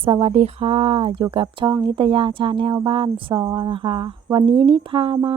สวัสดีค่ะ อยู่กับช่องนิตยาชาแนลบ้านซอนะคะ วันนี้นิดพามา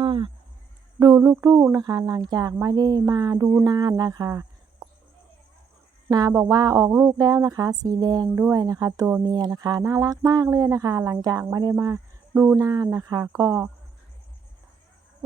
ดูลูกๆนะคะ หลังจากไม่ได้มาดูนานนะคะ นาบอกว่าออกลูกแล้วนะคะ สีแดงด้วยนะคะ ตัวเมียนะคะ น่ารักมากเลยนะคะ หลังจากไม่ได้มาดูนานนะคะ ก็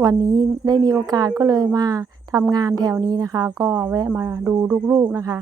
วันนี้ได้มีโอกาสก็เลยมาทำงานแถวนี้นะคะ ก็แวะมาดูลูกๆนะคะ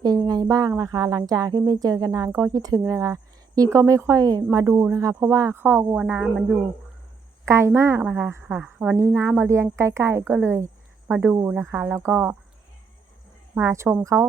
เป็นยังไงบ้างนะคะ หลังจากที่ไม่เจอกันนานก็คิดถึงนะคะี่ก็ไม่ค่อยมาดูนะคะ เพราะว่าข้อกลัวน้ำมันอยู่ไกลมากนะคะค่ะ วันนี้น้ำมาเลี้ยงใกล้ ๆ ก็เลยมาดูนะคะ แล้วก็มาชมเขา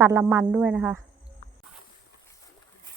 ตัดละมันด้วยนะคะ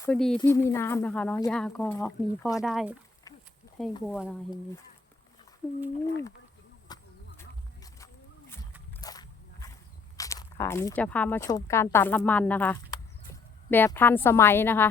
ก็ดีที่มีน้ำนะคะเนาะหญ้าก็มีพ่อได้ให้วัวนะคะเห็นไหมค่ะอันนี้จะพามาชมการตัดละมันนะคะ แบบทันสมัยนะคะ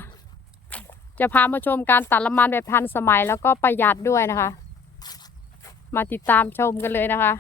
จะพามาชมการตัดละมันแบบทันสมัยแล้วก็ประหยัดด้วยนะคะ มาติดตามชมกันเลยนะคะ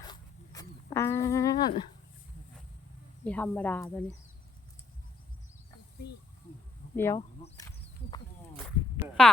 อ่านี่ธรรมดาตัวนี้ เดี๋ยว ค่ะ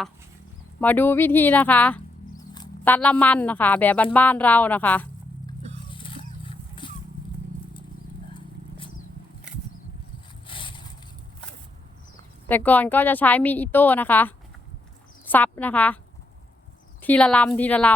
มาดูวิธีนะคะ ตัดละมันนะคะ แบบบ้านๆเรานะคะ แต่ก่อนก็จะใช้มีดอิโต้นะคะ ซับนะคะ ทีละลำทีละล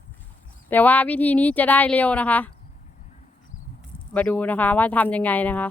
ำแต่ว่าวิธีนี้จะได้เร็วนะคะ มาดูนะคะว่าทำยังไงนะคะ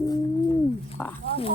อืมค่ะนี่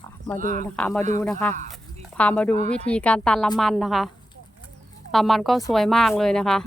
ค่ะมาดูนะคะ มาดูนะคะ พามาดูวิธีการตัดละมันนะคะ ละมันก็สวยมากเลยนะคะ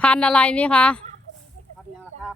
พันธุ์อะไรนี่คะ พันยังละครับ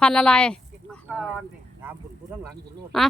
พันธุ์อะไรเก็บมาก่อนสิถามคุณคุณทั้งหลังคุณลูกอะ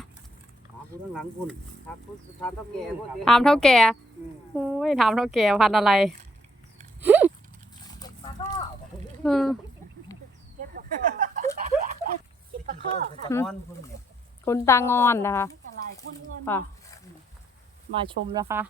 ถามคุณทั้งหลังคุณถามคุณถามเท่าแก่พวกเดียวถามเท่าแก่อืมโอ้ยถามเท่าแก่พันธุ์อะไรอืมตะมอนคุณเนี่ยคุณตางอนนะคะค่ะมาชมนะคะ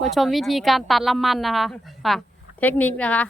มาชมวิธีการตัดละมันนะคะค่ะ เทคนิคนะคะ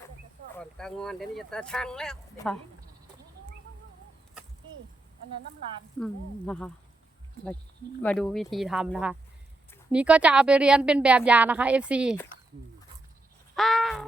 ก่อนตางอนเดี๋ยวนี้จะตาช่างแล้วค่ะอันนั้นน้ำลานอืมนะคะมามาดูวิธีทำนะคะ นี่ก็จะเอาไปเรียนเป็นแบบอย่างนะคะ FC อ้าว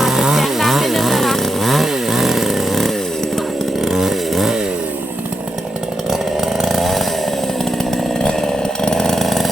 อาจจะเสียงดังนิดนึงนะคะ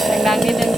เสียงดังนิดนึง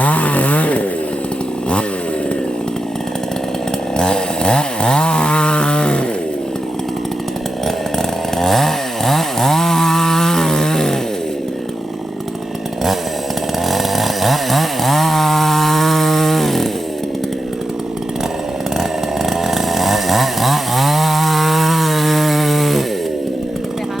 นะคะ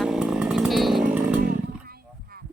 วิธี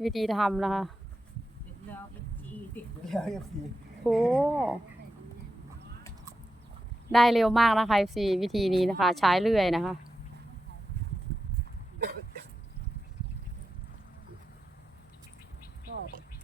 วิธีทำนะคะโอ้ได้เร็วมากนะคะ FC วิธีนี้นะคะ ใช้เรื่อยนะคะ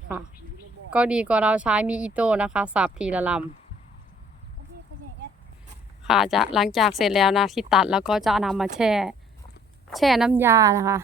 ค่ะ ก็ดีกว่าเราใช้มีอิโต้นะคะ สับทีละลำค่ะจะหลังจากเสร็จแล้วนะที่ตัดแล้วก็จะนำมาแช่ แช่น้ำยานะคะ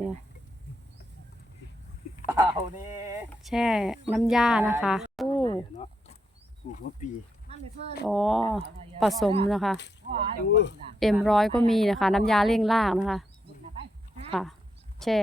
เนี่ย เอานี่แช่น้ำยานะคะอู้เนาะปลูกหัวปีมันไม่เพิ่นอ๋อผสมนะคะ เอ็มร้อยก็มีนะคะ น้ำยาเร่งรากนะคะ ค่ะ แช่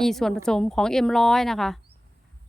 มีส่วนผสมของเอ็มร้อยนะคะ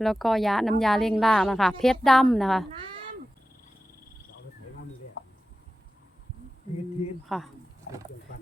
แล้วก็ยาน้ำยาเร่งรากนะคะ เพชรดำนะคะค่ะ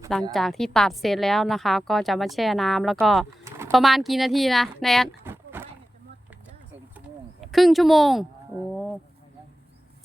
หลังจากที่ตัดเสร็จแล้วนะคะ ก็จะมาแช่น้ำแล้วก็ ประมาณกี่นาทีนะแนนครึ่งชั่วโมง โอ้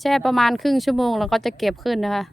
แช่ประมาณครึ่งชั่วโมงแล้วก็จะเก็บขึ้นนะคะ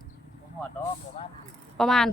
ประมาณ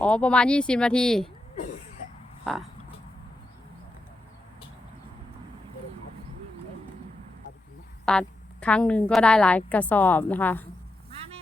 อ๋อ ประมาณยี่สิบนาที ค่ะตัดครั้งหนึ่งก็ได้หลายกระสอบนะคะ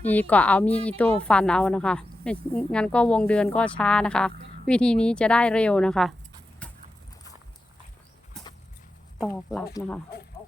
ดีกว่าเอามีดอิโต้ฟันเอานะคะไม่งั้นก็วงเดือนก็ช้านะคะ วิธีนี้จะได้เร็วนะคะ ตอกหลักนะคะ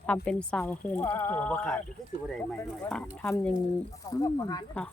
ทำเป็นเสาขึ้นโอ้บ่ขาดคือสิบ่ได้ใหม่หน่อยค่ะทำอย่างนี้อืมค่ะ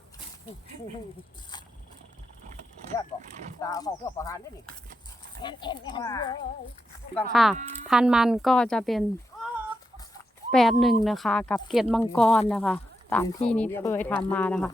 ญาติบอกตาเข้าเครื่องประหารนี่นี่ค่ะ พันธุ์มันก็จะเป็นแปดหนึ่งนะคะ กับเกล็ดมังกรนะคะ ตามที่นิดเคยทำมานะคะ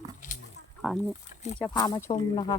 ค่ะนี่นี่จะพามาชมนะคะ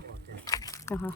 นะคะ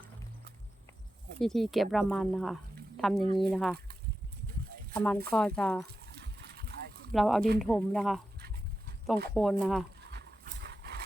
วิธีเก็บระมันนะคะทำอย่างนี้นะคะ ระมันก็จะ เราเอาดินถมนะคะ ตรงโคนนะคะ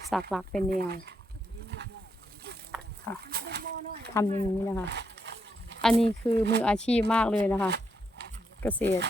สักหลักเป็นแนวค่ะทำอย่างนี้นะคะ อันนี้คือมืออาชีพมากเลยนะคะ เกษตร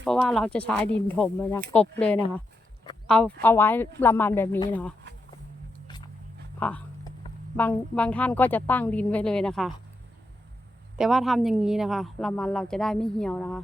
เพราะว่าเราจะใช้ดินถมเลยนะกบเลยนะคะ เอาเอาไว้ประมาณแบบนี้นะคะค่ะบางบางท่านก็จะตั้งดินไว้เลยนะคะ แต่ว่าทำอย่างนี้นะคะละมันเราจะได้ไม่เหี่ยวนะคะ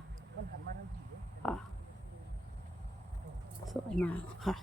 สวยมากค่ะ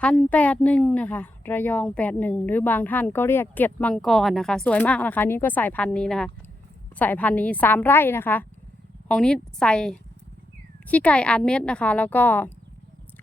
พันแปดหนึ่งนะคะ ระยองแปดหนึ่งหรือบางท่านก็เรียกเกล็ดมังกรนะคะ สวยมากนะคะ นี่ก็ใส่พันนี้นะคะ ใส่พันนี้สามไร่นะคะ ของนี้ใส่ขี้ไก่อัดเม็ดนะคะ แล้วก็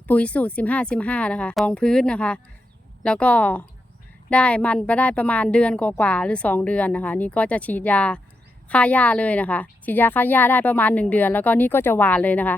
ปุ๋ยสูตรสิบห้าสิบห้านะคะรองพื้นนะคะ แล้วก็ ได้มันไปได้ประมาณเดือนกว่าๆหรือสองเดือนนะคะ นี่ก็จะฉีดยาฆ่าหญ้าเลยนะคะ ฉีดยาฆ่าหญ้าได้ประมาณหนึ่งเดือน แล้วก็นี่ก็จะหวานเลยนะคะ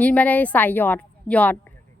นี่ไม่ได้ใส่หยอดหยอด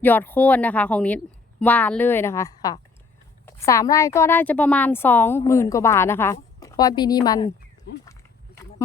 หยอดโค่นนะคะ ของนิดหวานเลยนะคะค่ะสามไร่ก็ได้จะประมาณสองหมื่นกว่าบาทนะคะ เพราะปีนี้มัน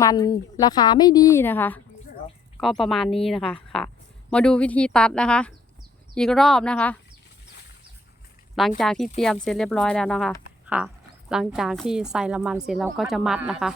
มันราคาไม่ดีนะคะ ก็ประมาณนี้นะคะค่ะ มาดูวิธีตัดนะคะ อีกรอบนะคะ หลังจากที่เตรียมเสร็จเรียบร้อยแล้วนะคะค่ะ หลังจากที่ใส่ละมันเสร็จเราก็จะมัดนะคะ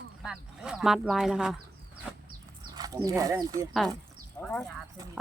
มัดไว้นะคะผมแค่ได้ทันทีอะ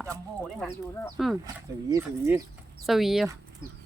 จัมโบ้นี่มันอยู่แล้วอืมสวีสวีสวี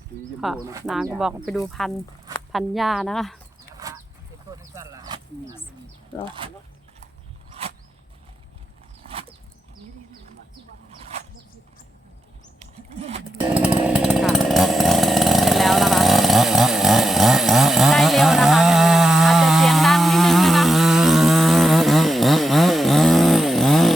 สวีจัมค่ะโบ้นะนางก็บอกไปดูพันธุ์พันธุ์หญ้านะคะแล้วค่ะเสร็จแล้วนะคะได้เร็วนะคะ อาจจะเสียงดังนิดนึงนะคะ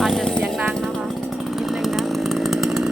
อาจจะเสียงดังนะคะนิดนึงนะ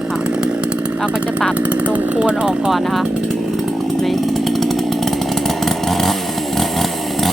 ค่ะเราก็จะตัดตรงโคนออกก่อนนะคะนี่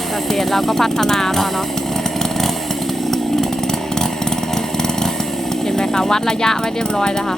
เกษตรเราก็พัฒนาแล้วเนาะเห็นไหมคะวัดระยะไว้เรียบร้อยแล้วค่ะ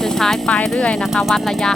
จะใช้ปลายเรื่อยนะคะ วัดระยะ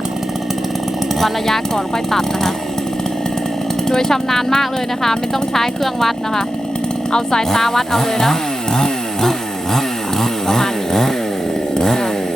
วัดระยะก่อนค่อยตัดนะคะ โดยชำนาญมากเลยนะคะ ไม่ต้องใช้เครื่องวัดนะคะ เอาสายตาวัดเอาเลยนะประมาณนี้ะ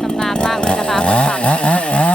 ชำนาญมากเลยนะคะคนทำค่ะเรียบร้อยแล้วนะค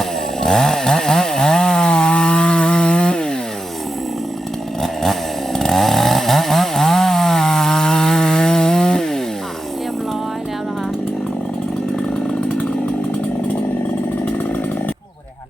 ะ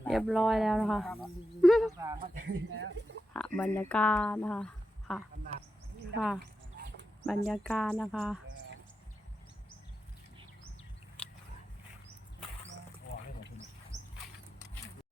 เรียบร้อยแล้วนะคะค่ะบรรยากาศนะคะ ค่ะ ค่ะ บรรยากาศนะคะ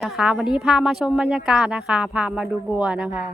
นะคะ วันนี้พามาชมบรรยากาศนะคะ พามาดูบัวนะคะ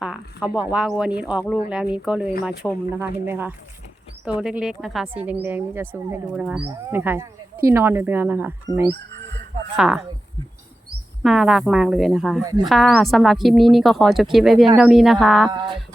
ค่ะ เขาบอกว่าวัวนี้ออกลูกแล้วนี้ก็เลยมาชมนะคะ เห็นไหมคะตัวเล็กๆนะคะ สีแดงๆนี่จะซูมให้ดูนะคะนี่ค่ะที่นอนอยู่ตรงนั้นนะคะเห็นไหมค่ะน่ารักมากเลยนะคะ ค่ะสำหรับคลิปนี้นี่ก็ขอจบคลิปไว้เพียงเท่านี้นะคะ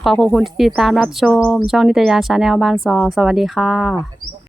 ขอขอบคุณที่ติดตามรับชม ช่องนิตยาชาแนลบ้านซอ สวัสดีค่ะ